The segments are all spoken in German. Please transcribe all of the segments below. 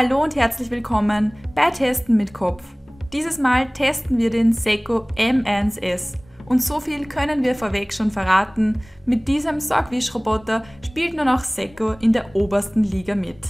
Hallo und herzlich willkommen bei Testen mit Kopf. Dieses Mal testen wir den Seco M1S. Und so viel können wir vorweg schon verraten, mit diesem Sorgwischroboter spielt nun auch Seco in der obersten Liga mit.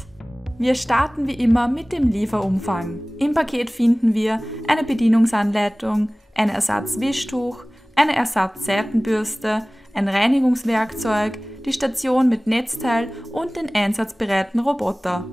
Wir starten wie immer mit dem Lieferumfang. Im Paket finden wir eine Bedienungsanleitung, ein Ersatzwischtuch, eine Ersatzseitenbürste, ein Reinigungswerkzeug, die Station mit Netzteil und den einsatzbereiten Roboter.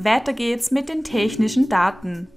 Weiter geht's mit den technischen Daten.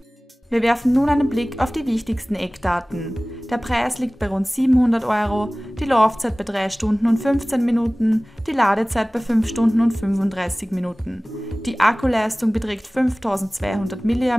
Wir werfen nun einen Blick auf die wichtigsten Eckdaten. Der Preis liegt bei rund 700 Euro, die Laufzeit bei 3 Stunden und 15 Minuten, die Ladezeit bei 5 Stunden und 35 Minuten. Die Akkuleistung beträgt 5200 mAh,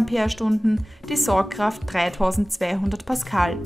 die Sorgkraft 3200 Pascal.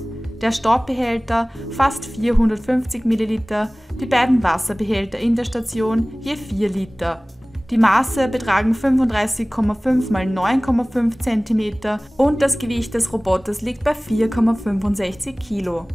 Der Staubbehälter fast 450 ml, die beiden Wasserbehälter in der Station je 4 Liter. Die Maße betragen 35,5 x 9,5 cm und das Gewicht des Roboters liegt bei 4,65 kg.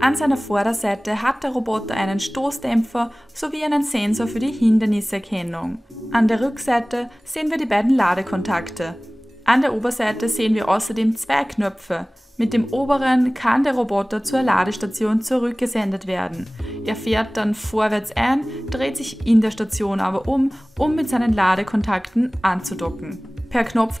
An seiner Vorderseite hat der Roboter einen Stoßdämpfer sowie einen Sensor für die Hinderniserkennung. An der Rückseite sehen wir die beiden Ladekontakte. An der Oberseite sehen wir außerdem zwei Knöpfe. Mit dem oberen kann der Roboter zur Ladestation zurückgesendet werden. Er fährt dann vorwärts ein, dreht sich in der Station aber um, um mit seinen Ladekontakten anzudocken. Per Knopf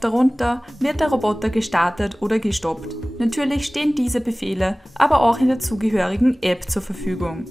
darunter wird der Roboter gestartet oder gestoppt. Natürlich stehen diese Befehle aber auch in der zugehörigen App zur Verfügung.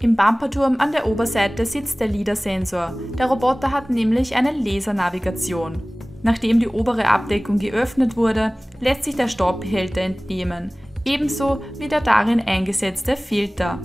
Im Bumperturm an der Oberseite sitzt der LIDAR-Sensor. Der Roboter hat nämlich eine Lasernavigation. Nachdem die obere Abdeckung geöffnet wurde, lässt sich der Staubbehälter entnehmen, ebenso wie der darin eingesetzte Filter.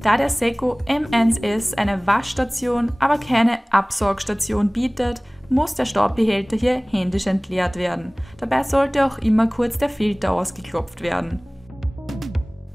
Da der Seco M1S eine Waschstation, aber keine Absaugstation bietet, muss der Staubbehälter hier händisch entleert werden. Dabei sollte auch immer kurz der Filter ausgeklopft werden.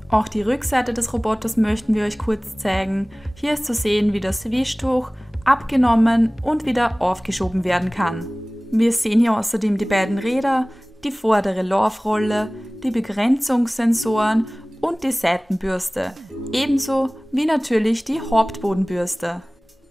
Auch die Rückseite des Roboters möchten wir euch kurz zeigen. Hier ist zu sehen, wie das Wischtuch abgenommen und wieder aufgeschoben werden kann. Wir sehen hier außerdem die beiden Räder, die vordere Laufrolle, die Begrenzungssensoren und die Seitenbürste, ebenso wie natürlich die Hauptbodenbürste.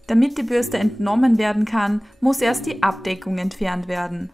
Damit die Bürste entnommen werden kann, muss erst die Abdeckung entfernt werden.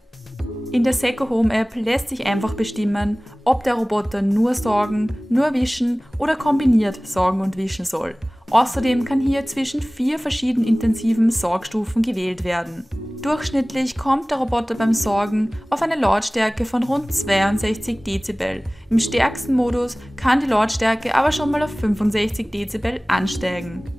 In der Seco Home App lässt sich einfach bestimmen, ob der Roboter nur saugen, nur wischen oder kombiniert saugen und wischen soll. Außerdem kann hier zwischen vier verschiedenen intensiven Saugstufen gewählt werden. Durchschnittlich kommt der Roboter beim Sorgen auf eine Lautstärke von rund 62 Dezibel. Im stärksten Modus kann die Lautstärke aber schon mal auf 65 Dezibel ansteigen.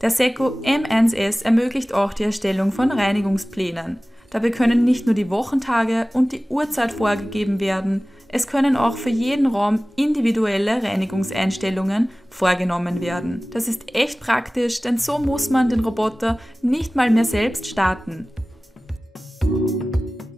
Der Seco M1S ermöglicht auch die Erstellung von Reinigungsplänen. Dabei können nicht nur die Wochentage und die Uhrzeit vorgegeben werden, es können auch für jeden Raum individuelle Reinigungseinstellungen vorgenommen werden. Das ist echt praktisch, denn so muss man den Roboter nicht mal mehr selbst starten.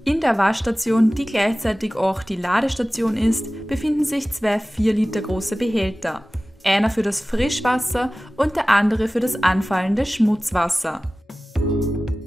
In der Waschstation, die gleichzeitig auch die Ladestation ist, befinden sich zwei 4 Liter große Behälter. Einer für das Frischwasser und der andere für das anfallende Schmutzwasser.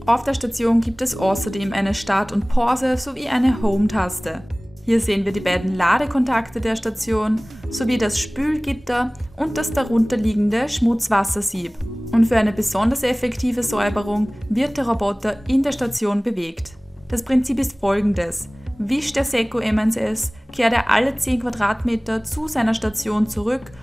Auf der Station gibt es außerdem eine Start- und Pause sowie eine Home-Taste. Hier sehen wir die beiden Ladekontakte der Station sowie das Spülgitter und das darunterliegende Schmutzwassersieb. Und für eine besonders effektive Säuberung wird der Roboter in der Station bewegt. Das Prinzip ist folgendes. Wischt der Seco M1S, kehrt er alle 10 Quadratmeter zu seiner Station zurück,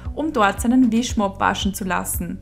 um dort seinen Wischmob waschen zu lassen.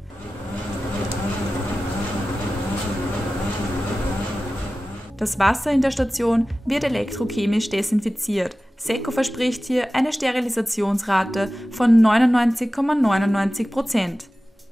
Das Wasser in der Station wird elektrochemisch desinfiziert. Seco verspricht hier eine Sterilisationsrate von 99,99%. ,99%.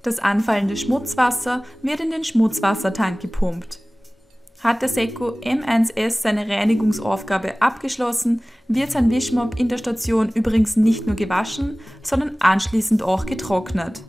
Das anfallende Schmutzwasser wird in den Schmutzwassertank gepumpt. Hat der Seco M1S seine Reinigungsaufgabe abgeschlossen, wird sein Wischmob in der Station übrigens nicht nur gewaschen, sondern anschließend auch getrocknet.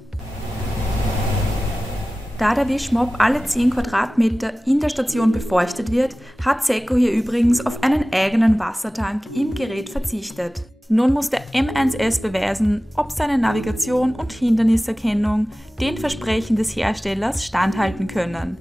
Da der Wischmob alle 10 Quadratmeter in der Station befeuchtet wird, hat Seco hier übrigens auf einen eigenen Wassertank im Gerät verzichtet. Nun muss der M1S beweisen, ob seine Navigation und Hinderniserkennung den Versprechen des Herstellers standhalten können.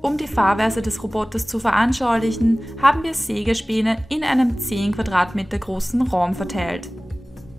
Um die Fahrweise des Roboters zu veranschaulichen, haben wir Sägespäne in einem 10 Quadratmeter großen Raum verteilt.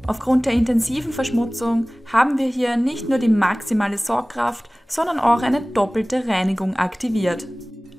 Aufgrund der intensiven Verschmutzung haben wir hier nicht nur die maximale Sorgkraft, sondern auch eine doppelte Reinigung aktiviert.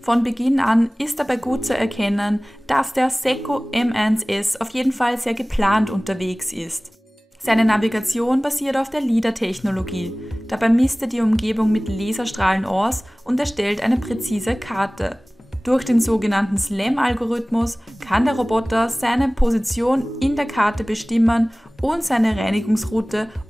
Von Beginn an ist dabei gut zu erkennen, dass der Seco M1S auf jeden Fall sehr geplant unterwegs ist. Seine Navigation basiert auf der LIDAR-Technologie. Dabei misst er die Umgebung mit Laserstrahlen aus und erstellt eine präzise Karte. Durch den sogenannten SLAM-Algorithmus kann der Roboter seine Position in der Karte bestimmen und seine Reinigungsroute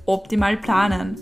optimal planen.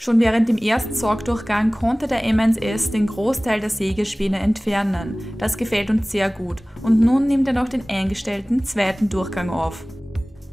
Schon während dem ersten Sorgdurchgang konnte der M1S den Großteil der Sägespäne entfernen. Das gefällt uns sehr gut und nun nimmt er noch den eingestellten zweiten Durchgang auf.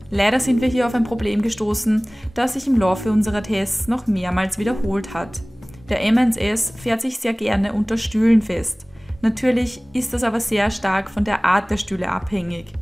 Leider sind wir hier auf ein Problem gestoßen, das sich im Laufe unserer Tests noch mehrmals wiederholt hat. Der M1S fährt sich sehr gerne unter Stühlen fest. Natürlich ist das aber sehr stark von der Art der Stühle abhängig.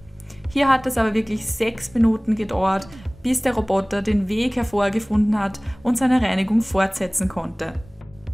Hier hat es aber wirklich sechs Minuten gedauert, bis der Roboter den Weg hervorgefunden hat und seine Reinigung fortsetzen konnte.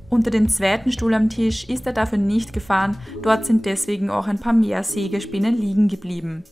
Unter dem zweiten Stuhl am Tisch ist er dafür nicht gefahren, dort sind deswegen auch ein paar mehr Sägespinnen liegen geblieben.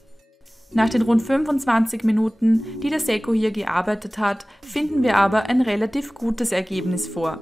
Nach den rund 25 Minuten, die der Seko hier gearbeitet hat, finden wir aber ein relativ gutes Ergebnis vor.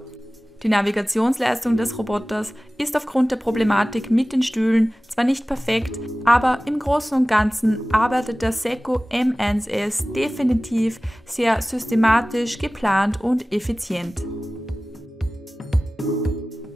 Die Navigationsleistung des Roboters ist aufgrund der Problematik mit den Stühlen zwar nicht perfekt, aber im Großen und Ganzen arbeitet der Seco M1S definitiv sehr systematisch, geplant und effizient.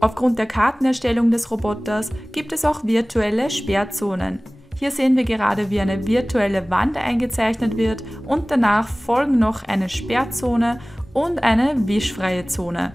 Aufgrund der Kartenerstellung des Roboters gibt es auch virtuelle Sperrzonen. Hier sehen wir gerade, wie eine virtuelle Wand eingezeichnet wird und danach folgen noch eine Sperrzone und eine wischfreie Zone.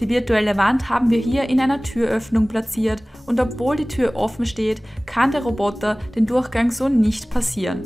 Die virtuelle Wand haben wir hier in einer Türöffnung platziert und obwohl die Tür offen steht, kann der Roboter den Durchgang so nicht passieren.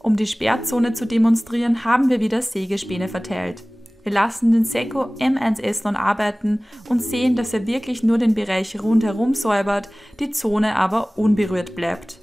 Um die Sperrzone zu demonstrieren, haben wir wieder Sägespäne verteilt. Wir lassen den Seco M1S nun arbeiten und sehen, dass er wirklich nur den Bereich rundherum säubert, die Zone aber unberührt bleibt.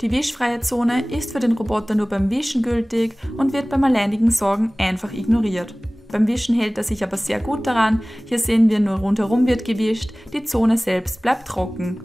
Die wischfreie Zone ist für den Roboter nur beim Wischen gültig und wird beim alleinigen Sorgen einfach ignoriert. Beim Wischen hält er sich aber sehr gut daran. Hier sehen wir nur rundherum wird gewischt, die Zone selbst bleibt trocken.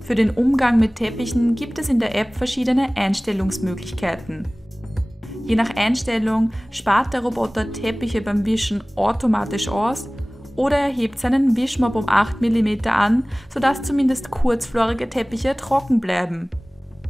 Für den Umgang mit Teppichen gibt es in der App verschiedene Einstellungsmöglichkeiten. Je nach Einstellung spart der Roboter Teppiche beim Wischen automatisch aus oder er hebt seinen Wischmob um 8 mm an, sodass zumindest kurzflorige Teppiche trocken bleiben.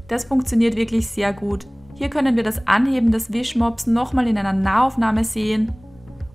Das funktioniert wirklich sehr gut. Hier können wir das Anheben des Wischmobs nochmal in einer Nahaufnahme sehen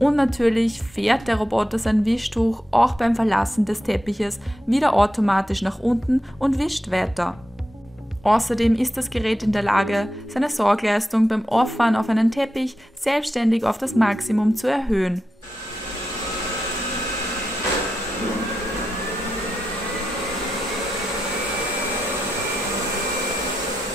und natürlich fährt der Roboter sein Wischtuch auch beim Verlassen des Teppiches wieder automatisch nach unten und wischt weiter. Außerdem ist das Gerät in der Lage, seine Sorgleistung beim Auffahren auf einen Teppich selbstständig auf das Maximum zu erhöhen.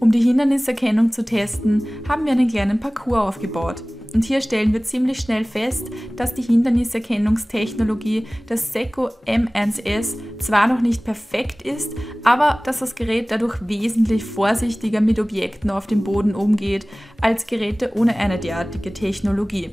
Um die Hinderniserkennung zu testen, haben wir einen kleinen Parcours aufgebaut. Und hier stellen wir ziemlich schnell fest, dass die Hinderniserkennungstechnologie des Seco M1S zwar noch nicht perfekt ist, aber dass das Gerät dadurch wesentlich vorsichtiger mit Objekten auf dem Boden umgeht als Geräte ohne eine derartige Technologie.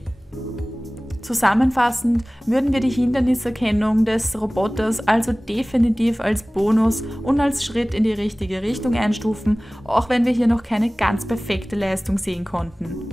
Zusammenfassend würden wir die Hinderniserkennung des Roboters also definitiv als Bonus und als Schritt in die richtige Richtung einstufen, auch wenn wir hier noch keine ganz perfekte Leistung sehen konnten.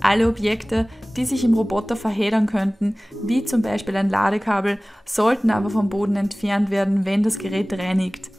Alle Objekte, die sich im Roboter verheddern könnten, wie zum Beispiel ein Ladekabel, sollten aber vom Boden entfernt werden, wenn das Gerät reinigt.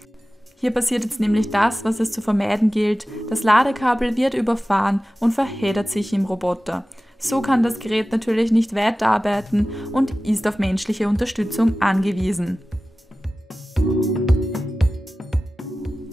Hier passiert jetzt nämlich das, was es zu vermeiden gilt. Das Ladekabel wird überfahren und verheddert sich im Roboter. So kann das Gerät natürlich nicht weiterarbeiten und ist auf menschliche Unterstützung angewiesen.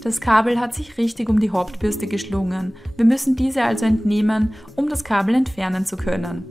Das Kabel hat sich richtig um die Hauptbürste geschlungen. Wir müssen diese also entnehmen, um das Kabel entfernen zu können.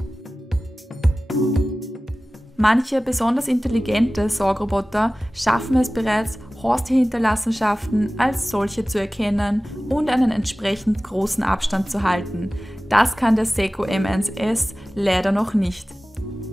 Manche besonders intelligente Saugroboter schaffen es bereits, Haustierhinterlassenschaften als solche zu erkennen und einen entsprechend großen Abstand zu halten. Das kann der Seco M1S leider noch nicht.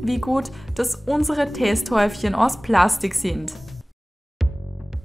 Wie gut, dass unsere Testhäufchen aus Plastik sind.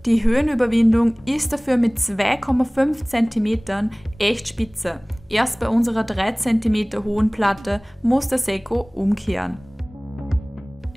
Die Höhenüberwindung ist dafür mit 2,5 cm echt spitze. Erst bei unserer 3 cm hohen Platte muss der Sekko umkehren.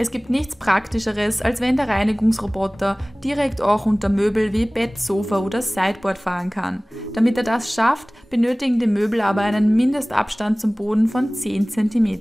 Es gibt nichts Praktischeres, als wenn der Reinigungsroboter direkt auch unter Möbel wie Bett, Sofa oder Sideboard fahren kann. Damit er das schafft, benötigen die Möbel aber einen Mindestabstand zum Boden von 10 cm.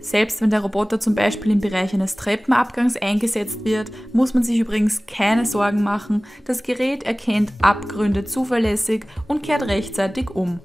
Selbst wenn der Roboter zum Beispiel im Bereich eines Treppenabgangs eingesetzt wird, muss man sich übrigens keine Sorgen machen. Das Gerät erkennt Abgründe zuverlässig und kehrt rechtzeitig um.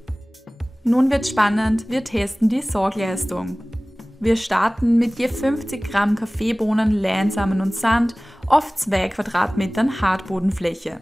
Nun wird spannend, wir testen die Sorgleistung. Wir starten mit je 50 Gramm Kaffeebohnen, Leinsamen und Sand auf 2 Quadratmetern Hartbodenfläche.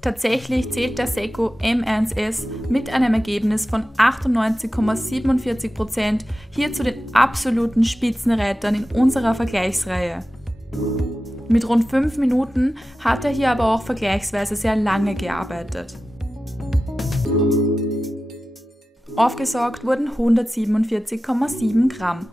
Tatsächlich zählt der Seco M1S mit einem Ergebnis von 98,47% hier zu den absoluten Spitzenreitern in unserer Vergleichsreihe. Mit rund 5 Minuten hat er hier aber auch vergleichsweise sehr lange gearbeitet. Aufgesaugt wurden 147,7 Gramm.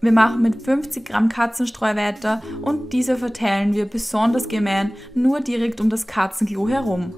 Wir machen mit 50 Gramm Katzenstreu weiter und diese verteilen wir besonders gemein nur direkt um das Katzenklo herum.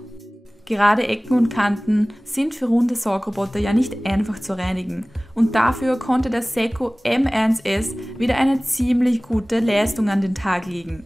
Gerade Ecken und Kanten sind für runde Saugroboter ja nicht einfach zu reinigen und dafür konnte der Seco M1S wieder eine ziemlich gute Leistung an den Tag legen.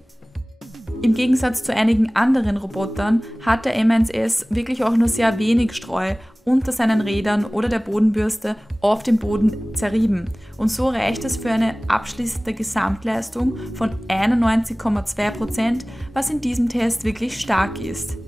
Im Gegensatz zu einigen anderen Robotern hat der M1S wirklich auch nur sehr wenig Streu unter seinen Rädern oder der Bodenbürste auf dem Boden zerrieben. Und so reicht es für eine abschließende Gesamtleistung von 91,2%, was in diesem Test wirklich stark ist.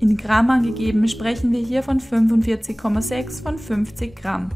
In Gramm angegeben sprechen wir hier von 45,6 von 50 Gramm.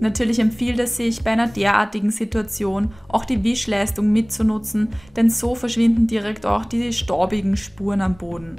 Natürlich empfiehlt es sich bei einer derartigen Situation auch die Wischleistung mitzunutzen, denn so verschwinden direkt auch die staubigen Spuren am Boden.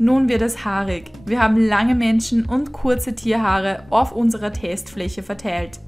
Nun wird es haarig. Wir haben lange Menschen und kurze Tierhaare auf unserer Testfläche verteilt.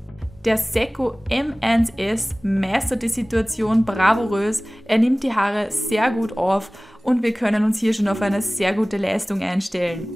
Der Seco M1S meistert die Situation bravourös, er nimmt die Haare sehr gut auf und wir können uns hier schon auf eine sehr gute Leistung einstellen.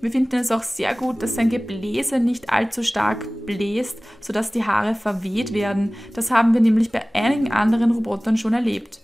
Wir finden es auch sehr gut, dass sein Gebläse nicht allzu stark bläst, sodass die Haare verweht werden. Das haben wir nämlich bei einigen anderen Robotern schon erlebt.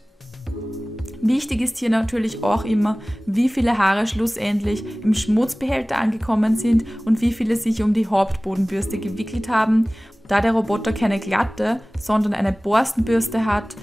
Wichtig ist hier natürlich auch immer, wie viele Haare schlussendlich im Schmutzbehälter angekommen sind und wie viele sich um die Hauptbodenbürste gewickelt haben. Da der Roboter keine glatte, sondern eine Borstenbürste hat,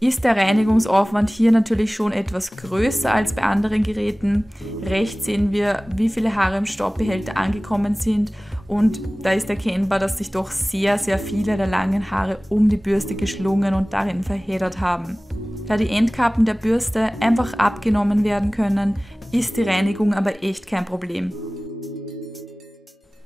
ist der Reinigungsaufwand hier natürlich schon etwas größer als bei anderen Geräten. Rechts sehen wir, wie viele Haare im Staubbehälter angekommen sind und da ist erkennbar, dass sich doch sehr, sehr viele der langen Haare um die Bürste geschlungen und darin verheddert haben. Da die Endkappen der Bürste einfach abgenommen werden können, ist die Reinigung aber echt kein Problem.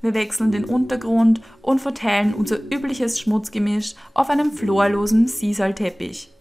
Wir wechseln den Untergrund und verteilen unser übliches Schmutzgemisch auf einem florlosen Sisalteppich.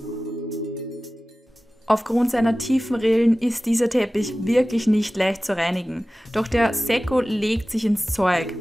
Aufgrund seiner tiefen Rillen ist dieser Teppich wirklich nicht leicht zu reinigen, doch der Sekko legt sich ins Zeug.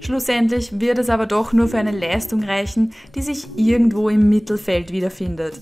Schlussendlich wird es aber doch nur für eine Leistung reichen, die sich irgendwo im Mittelfeld wiederfindet.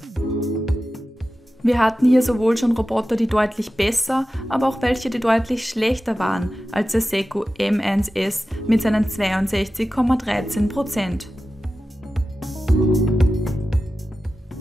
Wir hatten hier sowohl schon Roboter, die deutlich besser, aber auch welche, die deutlich schlechter waren als der Seco M1S mit seinen 62,13%.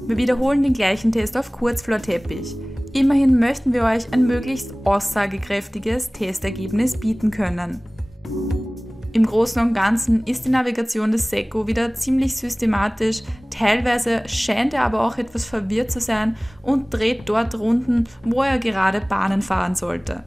Wir wiederholen den gleichen Test auf Kurzflorteppich. Immerhin möchten wir euch ein möglichst aussagekräftiges Testergebnis bieten können. Im Großen und Ganzen ist die Navigation des Seco wieder ziemlich systematisch, teilweise scheint er aber auch etwas verwirrt zu sein und dreht dort Runden, wo er gerade Bahnen fahren sollte.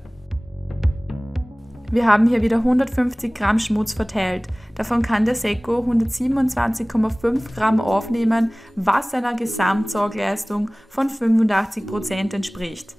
Wir haben hier wieder 150 Gramm Schmutz verteilt. Davon kann der Seco 127,5 Gramm aufnehmen, was einer Gesamtsaugleistung von 85% entspricht.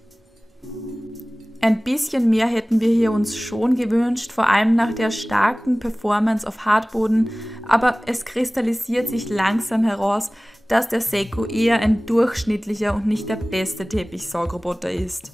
Ein bisschen mehr hätten wir hier uns schon gewünscht, vor allem nach der starken Performance auf Hartboden, aber es kristallisiert sich langsam heraus, dass der Seco eher ein durchschnittlicher und nicht der beste Teppichsaugroboter ist.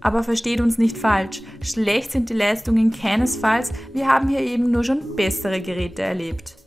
Aber versteht uns nicht falsch, schlecht sind die Leistungen keinesfalls, wir haben hier eben nur schon bessere Geräte erlebt.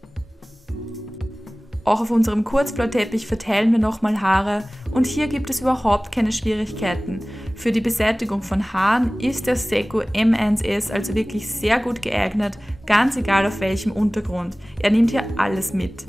Auch auf unserem Kurzblautteppich verteilen wir nochmal Haare und hier gibt es überhaupt keine Schwierigkeiten. Für die Beseitigung von Haaren ist der Seco M1S also wirklich sehr gut geeignet, ganz egal auf welchem Untergrund. Er nimmt hier alles mit.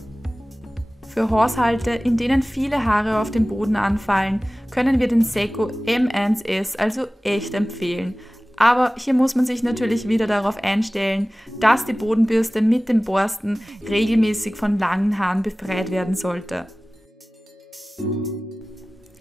Für Haushalte, in denen viele Haare auf dem Boden anfallen, können wir den Seco M1S also echt empfehlen. Aber hier muss man sich natürlich wieder darauf einstellen, dass die Bodenbürste mit den Borsten regelmäßig von langen Haaren befreit werden sollte.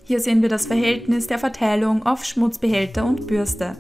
Hier sehen wir das Verhältnis der Verteilung auf Schmutzbehälter und Bürste.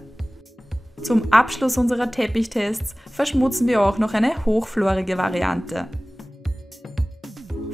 Zum Abschluss unserer Teppichtests verschmutzen wir auch noch eine hochflorige Variante.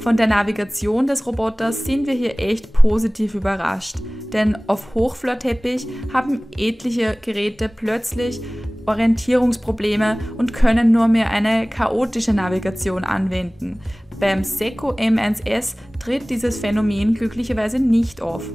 Von der Navigation des Roboters sind wir hier echt positiv überrascht, denn auf Hochflorteppich haben etliche Geräte plötzlich Orientierungsprobleme und können nur mehr eine chaotische Navigation anwenden. Beim Seco M1S tritt dieses Phänomen glücklicherweise nicht auf.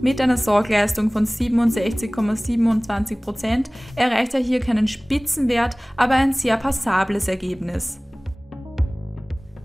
Mit einer Sorgleistung von 67,27% erreicht er hier keinen Spitzenwert, aber ein sehr passables Ergebnis.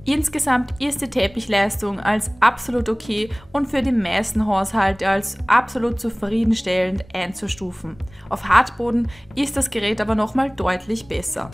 Insgesamt ist die Teppichleistung als absolut okay und für die meisten Haushalte als absolut zufriedenstellend einzustufen. Auf Hartboden ist das Gerät aber nochmal deutlich besser.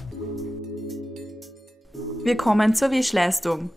Wir kommen zur Wischleistung.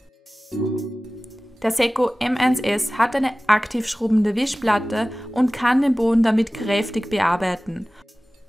Der Seco M1S hat eine aktiv schrubbende Wischplatte und kann den Boden damit kräftig bearbeiten.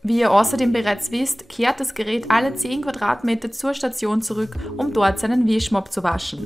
Wie ihr außerdem bereits wisst, kehrt das Gerät alle 10 Quadratmeter zur Station zurück, um dort seinen Wischmopp zu waschen.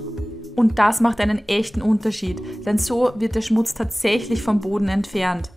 Und das macht einen echten Unterschied, denn so wird der Schmutz tatsächlich vom Boden entfernt.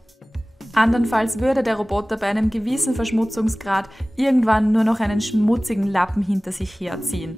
Andernfalls würde der Roboter bei einem gewissen Verschmutzungsgrad irgendwann nur noch einen schmutzigen Lappen hinter sich herziehen.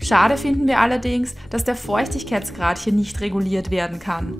Schade finden wir allerdings, dass der Feuchtigkeitsgrad hier nicht reguliert werden kann.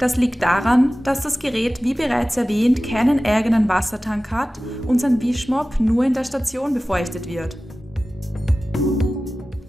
Das liegt daran, dass das Gerät, wie bereits erwähnt, keinen eigenen Wassertank hat und sein Wischmopp nur in der Station befeuchtet wird.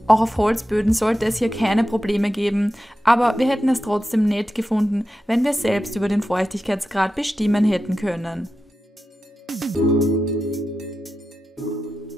Auch auf Holzböden sollte es hier keine Probleme geben, aber wir hätten es trotzdem nett gefunden, wenn wir selbst über den Feuchtigkeitsgrad bestimmen hätten können.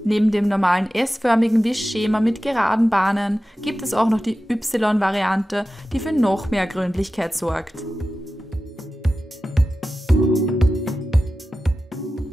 Neben dem normalen S-förmigen Wischschema mit geraden Bahnen gibt es auch noch die Y-Variante, die für noch mehr Gründlichkeit sorgt.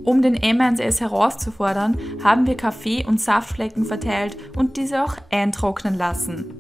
Um den M1S herauszufordern, haben wir Kaffee- und Saftflecken verteilt und diese auch eintrocknen lassen.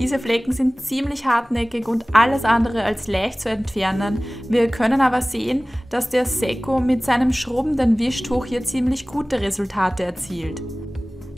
Diese Flecken sind ziemlich hartnäckig und alles andere als leicht zu entfernen. Wir können aber sehen, dass der Seco mit seinem schrubbenden Wischtuch hier ziemlich gute Resultate erzielt.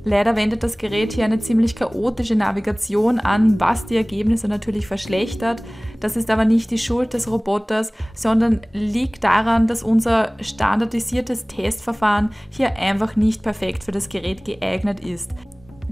Leider wendet das Gerät hier eine ziemlich chaotische Navigation an, was die Ergebnisse natürlich verschlechtert. Das ist aber nicht die Schuld des Roboters, sondern liegt daran, dass unser standardisiertes Testverfahren hier einfach nicht perfekt für das Gerät geeignet ist.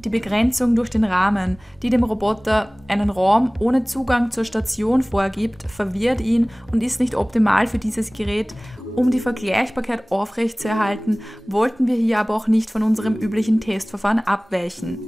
Die Begrenzung durch den Rahmen, die dem Roboter einen Raum ohne Zugang zur Station vorgibt, verwirrt ihn und ist nicht optimal für dieses Gerät. Um die Vergleichbarkeit aufrechtzuerhalten, wollten wir hier aber auch nicht von unserem üblichen Testverfahren abweichen.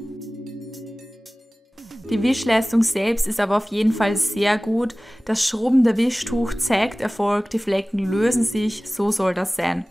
Die Wischleistung selbst ist aber auf jeden Fall sehr gut. Das Schrubben der Wischtuch zeigt Erfolg, die Flecken lösen sich, so soll das sein.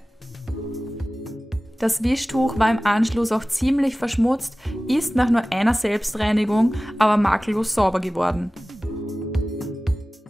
Das Wischtuch war im Anschluss auch ziemlich verschmutzt, ist nach nur einer Selbstreinigung aber makellos sauber geworden.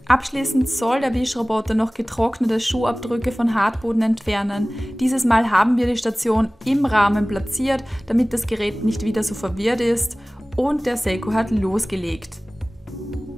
Abschließend soll der Wischroboter noch getrocknete Schuhabdrücke von Hartboden entfernen. Dieses Mal haben wir die Station im Rahmen platziert, damit das Gerät nicht wieder so verwirrt ist und der Seco hat losgelegt.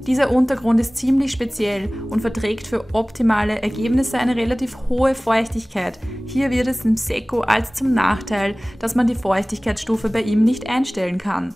Dieser Untergrund ist ziemlich speziell und verträgt für optimale Ergebnisse eine relativ hohe Feuchtigkeit. Hier wird es im Seco als zum Nachteil, dass man die Feuchtigkeitsstufe bei ihm nicht einstellen kann.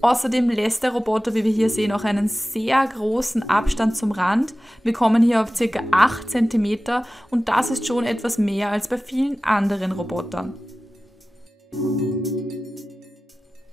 Außerdem lässt der Roboter, wie wir hier sehen, auch einen sehr großen Abstand zum Rand. Wir kommen hier auf ca. 8 cm und das ist schon etwas mehr als bei vielen anderen Robotern.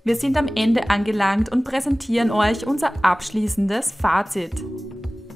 Wir sind am Ende angelangt und präsentieren euch unser abschließendes Fazit.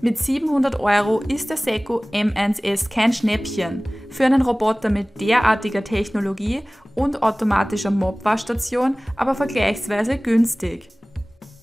Mit 700 Euro ist der Seco M1S kein Schnäppchen. Für einen Roboter mit derartiger Technologie und automatischer Mobwaschstation aber vergleichsweise günstig.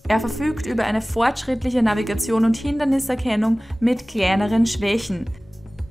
Er verfügt über eine fortschrittliche Navigation und Hinderniserkennung mit kleineren Schwächen.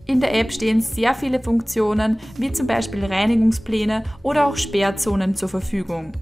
In der App stehen sehr viele Funktionen wie zum Beispiel Reinigungspläne oder auch Sperrzonen zur Verfügung.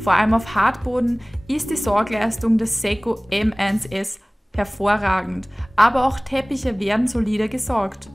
Vor allem auf Hartboden ist die Sorgleistung des Seco M1S hervorragend, aber auch Teppiche werden solide gesaugt.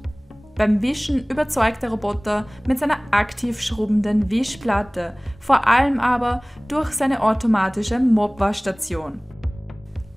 Beim Wischen überzeugt der Roboter mit seiner aktiv schrubbenden Wischplatte, vor allem aber durch seine automatische Mobwaschstation.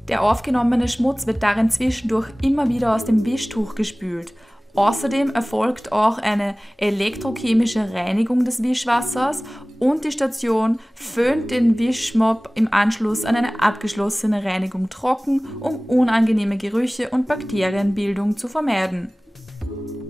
Der aufgenommene Schmutz wird darin zwischendurch immer wieder aus dem Wischtuch gespült. Außerdem erfolgt auch eine elektrochemische Reinigung des Wischwassers und die Station föhnt den Wischmob im Anschluss an eine abgeschlossene Reinigung trocken, um unangenehme Gerüche und Bakterienbildung zu vermeiden.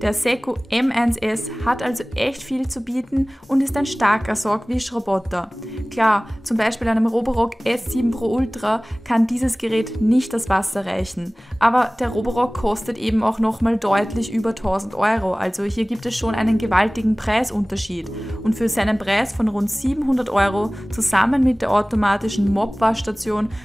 Der Seco M1S hat also echt viel zu bieten und ist ein starker Sorgwischroboter. Klar, zum Beispiel einem Roborock S7 Pro Ultra kann dieses Gerät nicht das Wasser reichen, aber der Roborock kostet eben auch nochmal deutlich über 1000 Euro, also hier gibt es schon einen gewaltigen Preisunterschied und für seinen Preis von rund 700 Euro zusammen mit der automatischen Mobwaschstation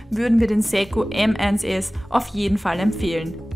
würden wir den Seco M1S auf jeden Fall empfehlen.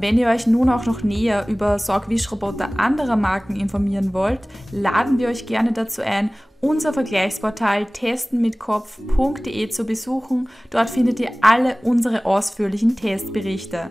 Wenn ihr euch nun auch noch näher über Sorgwischroboter anderer Marken informieren wollt, laden wir euch gerne dazu ein, unser Vergleichsportal testenmitkopf.de zu besuchen. Dort findet ihr alle unsere ausführlichen Testberichte.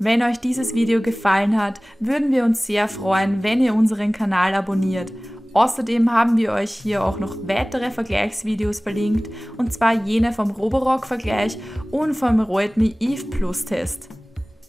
Wenn euch dieses Video gefallen hat, würden wir uns sehr freuen, wenn ihr unseren Kanal abonniert. Außerdem haben wir euch hier auch noch weitere Vergleichsvideos verlinkt, und zwar jene vom Roborock-Vergleich und vom Reutmi Eve Plus Test.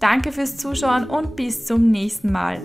Danke fürs Zuschauen und bis zum nächsten Mal.